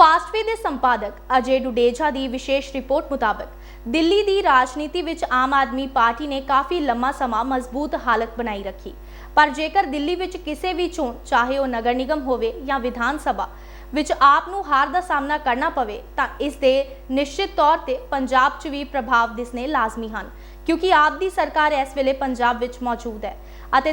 ਫਾਸਟਵੇ ਦੇ ਸੰਪਾਦਕ ਅਜੇ ਡੁਡੇਜਾ ਦੀ ਵਿਸ਼ੇਸ਼ ਰਿਪੋਰਟ ਮੁਤਾਬਕ ਦਿੱਲੀ ਦੀ ਰਾਜਨੀਤੀ ਵਿੱਚ ਆਮ ਆਦਮੀ ਪਾਰਟੀ ਨੇ ਕਾਫੀ ਲੰਮਾ ਸਮਾਂ ਮਜ਼ਬੂਤ ਹਾਲਤ ਬਣਾਈ ਰੱਖੀ। ਪਰ ਜੇਕਰ ਦਿੱਲੀ ਵਿੱਚ ਕਿਸੇ ਵੀ ਚੋਣ, ਚਾਹੇ ਉਹ ਨਗਰ ਨਿਗਮ ਹੋਵੇ ਜਾਂ ਵਿਧਾਨ ਸਭਾ ਵਿੱਚ ਆਪ ਨੂੰ ਹਾਰ ਦਾ ਸਾਹਮਣਾ ਕਰਨਾ ਪਵੇ, ਤਾਂ ਇਸ ਦੇ ਨਿਸ਼ਚਿਤ ਤੌਰ ਤੇ ਪੰਜਾਬ 'ਚ ਵੀ ਪ੍ਰਭਾਵ ਦਿਸਨੇ ਲਾਜ਼ਮੀ ਹਨ, ਕਿਉਂਕਿ ਆਪ ਦੀ ਸਰਕਾਰ ਇਸ ਵੇਲੇ ਪੰਜਾਬ ਵਿੱਚ ਮੌਜੂਦ ਹੈ ਅਤੇ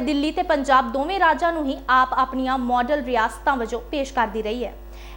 ਦਿੱਲੀ ਤੇ ਪੰਜਾਬ ਦੋਵੇਂ ਰਾਜਾਂ ਨੂੰ ਹੀ ਆਪ ਆਪਣੀਆਂ ਮਾਡਲ ਰਿਆਸਤਾਂ ਵਜੋਂ ਪੇਸ਼ ਕਰਦੀ ਰਹੀ ਹੈ।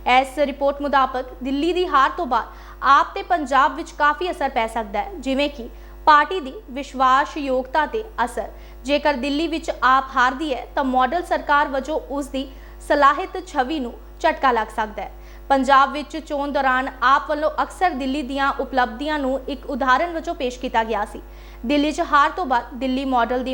ਇਸ ਰਿਪੋਰਟ ਮੁਤਾਬਕ ਦਿੱਲੀ ਦੀ ਹਾਰ ਤੋਂ ਬਾਅਦ ਆਪ ਤੇ ਪੰਜਾਬ ਵਿੱਚ ਕਾਫੀ ਅਸਰ ਪੈ ਸਕਦਾ ਹੈ, ਜਿਵੇਂ ਕਿ ਪਾਰਟੀ ਦੀ ਵਿਸ਼ਵਾਸਯੋਗਤਾ ਤੇ ਅਸਰ। ਜੇਕਰ ਦਿੱਲੀ ਵਿੱਚ ਆਪ ਹਾਰਦੀ ਹੈ, ਤਾਂ ਮਾਡਲ ਸਰਕਾਰ ਵਜੋਂ ਉਸ ਦੀ ਸਲਾਹਿਤ ਛਵੀ ਨੂੰ ਝਟਕਾ ਲੱਗ ਸਕਦਾ ਹੈ। ਪੰਜਾਬ ਵਿੱਚ ਚੋਣ ਦੌਰਾਨ ਆਪ ਵੱਲੋਂ ਅਕਸਰ ਦਿੱਲੀ ਦੀਆਂ ਉਪਲਬਧੀਆਂ ਨੂੰ ਇੱਕ ਉਦਾਹਰਣ ਵਜੋਂ ਪੇਸ਼ ਕੀਤਾ ਗਿਆ ਸੀ। ਦਿੱਲੀ 'ਚ ਹਾਰ ਤੋਂ ਬਾਅਦ ਦਿੱਲੀ ਮਾਡਲ ਦੀ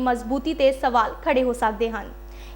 ਮਜ਼ਬੂਤੀ ਤੇ ਸਵਾਲ ਖੜੇ ਹੋ ਸਕਦੇ ਹਨ।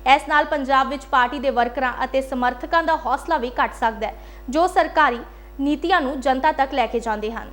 ਇਸ ਨਾਲ ਪੰਜਾਬ ਵਿੱਚ ਪਾਰਟੀ ਦੇ ਵਰਕਰਾਂ ਅਤੇ ਸਮਰਥਕਾਂ ਦਾ ਹੌਸਲਾ ਵੀ ਘਟ ਸਕਦਾ ਹੈ, ਜੋ ਸਰਕਾਰੀ ਨੀਤੀਆਂ ਨੂੰ ਜਨਤਾ ਤੱਕ ਲੈ ਕੇ ਜਾਂਦੇ ਹਨ।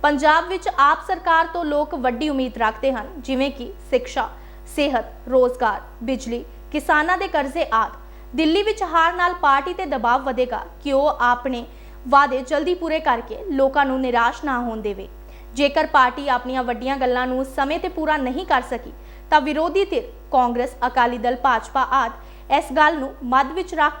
ਪੰਜਾਬ ਵਿੱਚ ਆਪ ਸਰਕਾਰ ਤੋਂ ਲੋਕ ਵੱਡੀ ਉਮੀਦ ਰੱਖਦੇ ਹਨ, ਜਿਵੇਂ ਕਿ ਸਿੱਖਿਆ, ਸਿਹਤ, ਰੋਜ਼ਗਾਰ, ਬਿਜਲੀ, ਕਿਸਾਨਾਂ ਦੇ ਕਰਜ਼ੇ ਆਦਿ। ਦਿੱਲੀ ਵਿੱਚ ਹਾਰ ਨਾਲ ਪਾਰਟੀ ਤੇ ਦਬਾਅ ਵਧੇਗਾ ਕਿ ਉਹ ਆਪਣੇ ਵਾਅਦੇ ਜਲਦੀ ਪੂਰੇ ਕਰਕੇ ਲੋਕਾਂ ਨੂੰ ਨਿਰਾਸ਼ ਨਾ ਹੋਣ ਦੇਵੇ। ਜੇਕਰ ਪਾਰਟੀ ਆਪਣੀਆਂ ਵੱਡੀਆਂ ਗੱਲਾਂ ਨੂੰ ਸਮੇਂ ਤੇ ਪੂਰਾ ਨਹੀਂ ਕਰ ਸਕੀ ਤਾਂ ਵਿਰੋਧੀ ਧਿਰ ਕਾਂਗਰਸ, ਅਕਾਲੀ ਦਲ, ਭਾਜਪਾ ਆਦਿ ਇਸ ਗੱਲ ਨੂੰ ਮੱਧ ਵਿੱਚ ਰੱਖ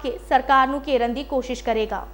ਕੇ ਸਰਕਾਰ ਨੂੰ ਘੇਰਨ ਦੀ ਕੋਸ਼ਿਸ਼ ਕਰੇਗਾ।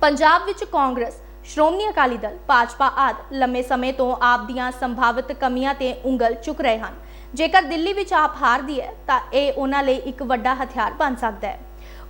ਪੰਜਾਬ ਵਿੱਚ ਕਾਂਗਰਸ, ਸ਼੍ਰੋਮਣੀ ਅਕਾਲੀ ਦਲ, ਭਾਜਪਾ ਆਦਿ ਲੰਮੇ ਸਮੇਂ ਤੋਂ ਆਪ ਦੀਆਂ ਸੰਭਾਵਿਤ ਕਮੀਆਂ ਤੇ ਉਂਗਲ ਚੁੱਕ ਰਹੇ ਹਨ। ਜੇਕਰ ਦਿੱਲੀ ਵਿੱਚ ਆਪ ਹਾਰਦੀ ਹੈ, ਤਾਂ ਇਹ ਉਹਨਾਂ ਲਈ ਇੱਕ ਵੱਡਾ ਹਥਿਆਰ ਬਣ ਸਕਦਾ ਹੈ।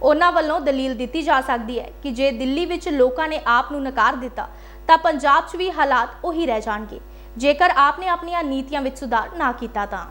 ਉਹਨਾਂ ਵੱਲੋਂ ਦਲੀਲ ਦਿੱਤੀ ਜਾ ਸਕਦੀ ਹੈ ਕਿ ਜੇ ਦਿੱਲੀ ਵਿੱਚ ਲੋਕਾਂ ਨੇ ਆਪ ਨੂੰ ਨਕਾਰ ਦਿੱਤਾ, ਤਾਂ ਪੰਜਾਬ 'ਚ ਵੀ ਹਾਲਾਤ ਉਹੀ ਰਹਿ ਜਾਣਗੇ। ਜੇਕਰ ਆਪ ਨੇ ਆਪਣੀਆਂ ਨੀਤੀਆਂ ਵਿੱਚ ਸੁਧਾਰ ਨਾ ਕੀਤਾ ਤਾਂ।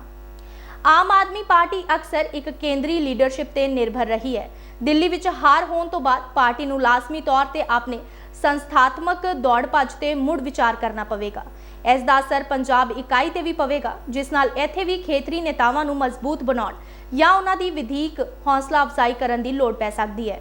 ਆਮ ਆਦਮੀ ਪਾਰਟੀ ਅਕਸਰ ਇੱਕ ਕੇਂਦਰੀ ਲੀਡਰਸ਼ਿਪ ਤੇ ਨਿਰਭਰ ਰਹੀ ਹੈ। ਦਿੱਲੀ ਵਿੱਚ ਹਾਰ ਹੋਣ ਤੋਂ ਬਾਅਦ ਪਾਰਟੀ ਨੂੰ ਲਾਜ਼ਮੀ ਤੌਰ ਤੇ ਆਪਣੇ ਸੰਸਥਾਤਮਕ ਦੌੜ ਭੱਜ ਤੇ ਮੁੜ ਵਿਚਾਰ ਕਰਨਾ ਪਵੇਗਾ। ਇਸ ਦਾ ਅਸਰ ਪੰਜਾਬ ਇਕਾਈ ਤੇ ਵੀ ਪਵੇਗਾ, ਜਿਸ ਨਾਲ ਇੱਥੇ ਵੀ ਖੇਤਰੀ ਨੇਤਾਵਾਂ ਨੂੰ ਮਜ਼ਬੂਤ ਬਣਾਉਣ ਜਾਂ ਉਹਨਾਂ ਦੀ ਵਿਧੀਕ ਹੌਸਲਾ ਅਫਜ਼ਾਈ ਕਰਨ ਦੀ ਲੋੜ ਪੈ ਸਕਦੀ ਹੈ।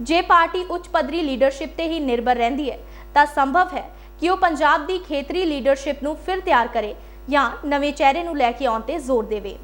ਜੇ ਪਾਰਟੀ ਉੱਚ ਪੱਧਰੀ ਲੀਡਰਸ਼ਿਪ ਤੇ ਹੀ ਨਿਰਭਰ ਰਹਿੰਦੀ ਹੈ, ਤਾਂ ਸੰਭਵ ਹੈ ਕਿ ਉਹ ਪੰਜਾਬ ਦੀ ਖੇਤਰੀ ਲੀਡਰਸ਼ਿਪ ਨੂੰ ਫਿਰ ਤਿਆਰ ਕਰੇ ਜਾਂ ਨਵੇਂ ਚਿਹਰੇ ਨੂੰ ਲੈ ਕੇ ਆਉਣ ਤੇ ਜ਼ੋਰ ਦੇਵੇ।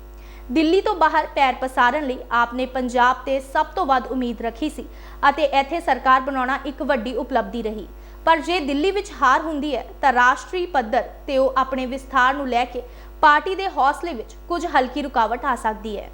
ਦਿੱਲੀ ਤੋਂ ਬਾਹਰ ਪੈਰ ਪਸਾਰਨ ਲਈ ਆਪਨੇ ਪੰਜਾਬ ਤੇ ਸਭ ਤੋਂ ਵੱਧ ਉਮੀਦ ਰੱਖੀ ਸੀ ਅਤੇ ਇੱਥੇ ਸਰਕਾਰ ਬਣਾਉਣਾ ਇੱਕ ਵੱਡੀ ਉਪਲਬਧੀ ਰਹੀ। ਪਰ ਜੇ ਦਿੱਲੀ ਵਿੱਚ ਹਾਰ ਹੁੰਦੀ ਹੈ ਤਾਂ ਰਾਸ਼ਟਰੀ ਪੱਧਰ ਤੇ ਉਹ ਆਪਣੇ ਵਿਸਥਾਰ ਨੂੰ ਲੈ ਕੇ ਪਾਰਟੀ ਦੇ ਹੌਸਲੇ ਵਿੱਚ ਕੁਝ ਹਲਕੀ ਰੁਕਾਵਟ ਆ ਸਕਦੀ ਹੈ।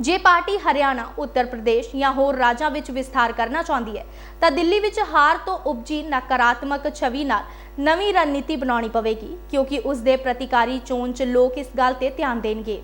ਜੇ ਪਾਰਟੀ ਹਰਿਆਣਾ, ਉੱਤਰ ਪ੍ਰਦੇਸ਼ ਜਾਂ ਹੋਰ ਰਾਜਾਂ ਵਿੱਚ ਵਿਸਥਾਰ ਕਰਨਾ ਚਾਹੁੰਦੀ ਹੈ, ਤਾਂ ਦਿੱਲੀ ਵਿੱਚ ਹਾਰ ਤੋਂ ਉਪਜੀ ਨਕਾਰਾਤਮਕ ਛਵੀ ਨਾਲ ਨਵੀਂ ਰਣਨੀਤੀ ਬਣਾਉਣੀ ਪਵੇਗੀ, ਕਿਉਂਕਿ ਉਸ ਦੇ ਪ੍ਰਤੀਕਾਰੀ ਚੋਣ 'ਚ ਲੋਕ ਇਸ ਗੱਲ ਤੇ ਧਿਆਨ ਦੇਣਗੇ।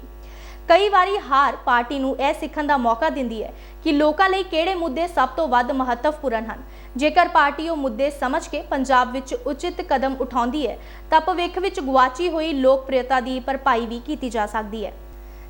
ਕਈ ਵਾਰੀ ਹਾਰ ਪਾਰਟੀ ਨੂੰ ਇਹ ਸਿੱਖਣ ਦਾ ਮੌਕਾ ਦਿੰਦੀ ਹੈ ਕਿ ਲੋਕਾਂ ਲਈ ਕਿਹੜੇ ਮੁੱਦੇ ਸਭ ਤੋਂ ਵੱਧ ਮਹੱਤਵਪੂਰਨ ਹਨ। ਜੇਕਰ ਪਾਰਟੀ ਉਹ ਮੁੱਦੇ ਸਮਝ ਕੇ ਪੰਜਾਬ ਵਿੱਚ ਉਚਿਤ ਕਦਮ ਉਠਾਉਂਦੀ ਹੈ, ਤਾਂ ਭਵਿੱਖ ਵਿੱਚ ਗੁਆਚੀ ਹੋਈ ਲੋਕਪ੍ਰਿਯਤਾ ਦੀ ਭਰਪਾਈ ਵੀ ਕੀਤੀ ਜਾ ਸਕਦੀ ਹੈ।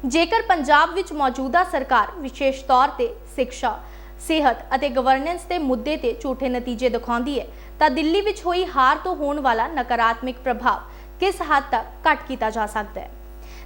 ਜੇਕਰ ਪੰਜਾਬ ਵਿੱਚ ਮੌਜੂਦਾ ਸਰਕਾਰ ਵਿਸ਼ੇਸ਼ ਤੌਰ ਤੇ ਸਿੱਖਿਆ, ਸਿਹਤ ਅਤੇ ਗਵਰਨੈਂਸ ਦੇ ਮੁੱਦੇ ਤੇ ਝੂਠੇ ਨਤੀਜੇ ਦਿਖਾਉਂਦੀ ਹੈ, ਤਾਂ ਦਿੱਲੀ ਵਿੱਚ ਹੋਈ ਹਾਰ ਤੋਂ ਹੋਣ ਵਾਲਾ ਨਕਾਰਾਤਮਕ ਪ੍ਰਭਾਵ ਕਿਸ ਹੱਦ ਤੱਕ ਘੱਟ ਕੀਤਾ ਜਾ ਸਕਦਾ ਹੈ?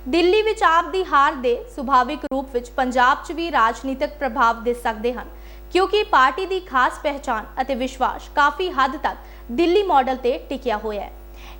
ਦਿੱਲੀ ਵਿੱਚ ਆਪ ਦੀ ਹਾਰ ਦੇ ਸੁਭਾਵਿਕ ਰੂਪ ਵਿੱਚ ਪੰਜਾਬ 'ਚ ਵੀ ਰਾਜਨੀਤਿਕ ਪ੍ਰਭਾਵ ਦਿਸ ਸਕਦੇ ਹਨ, ਕਿਉਂਕਿ ਪਾਰਟੀ ਦੀ ਖਾਸ ਪਹਿਚਾਣ ਅਤੇ ਵਿਸ਼ਵਾਸ ਕਾਫੀ ਹੱਦ ਤੱਕ ਦਿੱਲੀ ਮਾਡਲ ਤੇ ਟਿਕਿਆ ਹੋਇਆ ਹੈ।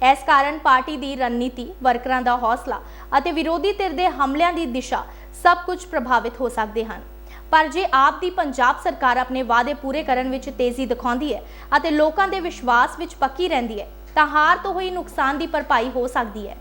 ਇਸ ਕਾਰਨ ਪਾਰਟੀ ਦੀ ਰਣਨੀਤੀ, ਵਰਕਰਾਂ ਦਾ ਹੌਸਲਾ ਅਤੇ ਵਿਰੋਧੀ ਧਿਰ ਦੇ ਹਮਲਿਆਂ ਦੀ ਦਿਸ਼ਾ ਸਭ ਕੁਝ ਪ੍ਰਭਾਵਿਤ ਹੋ ਸਕਦੇ ਹਨ। ਪਰ ਜੇ ਆਪ ਦੀ ਪੰਜਾਬ ਸਰਕਾਰ ਆਪਣੇ ਵਾਅਦੇ ਪੂਰੇ ਕਰਨ ਵਿੱਚ ਤੇਜ਼ੀ ਦਿਖਾਉਂਦੀ ਹੈ ਅਤੇ ਲੋਕਾਂ ਦੇ ਵਿਸ਼ਵਾਸ ਵਿੱਚ ਪੱਕੀ ਰਹਿੰਦੀ ਹੈ, ਤਾਂ ਹਾਰ ਤੋਂ ਹੋਈ ਨੁਕਸਾਨ ਦੀ ਭਰਪਾਈ ਹੋ ਸਕਦੀ ਹੈ।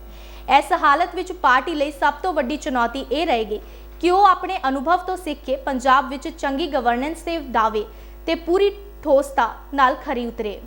ਇਸ ਹਾਲਤ ਵਿੱਚ ਪਾਰਟੀ ਲਈ ਸਭ ਤੋਂ ਵੱਡੀ ਚੁਣੌਤੀ ਇਹ ਰਹੇਗੀ ਕਿ ਉਹ ਆਪਣੇ ਅਨੁਭਵ ਤੋਂ ਸਿੱਖ ਕੇ ਪੰਜਾਬ ਵਿੱਚ ਚੰਗੀ ਗਵਰਨੈਂਸ ਦੇ ਦਾਅਵੇ ਤੇ ਪੂਰੀ ਠੋਸਤਾ ਨਾਲ ਖਰੀ ਉਤਰੇ।